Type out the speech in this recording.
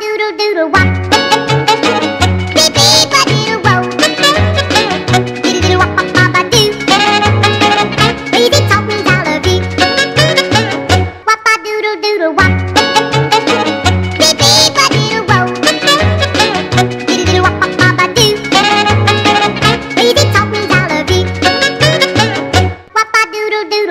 doodle doodle wop.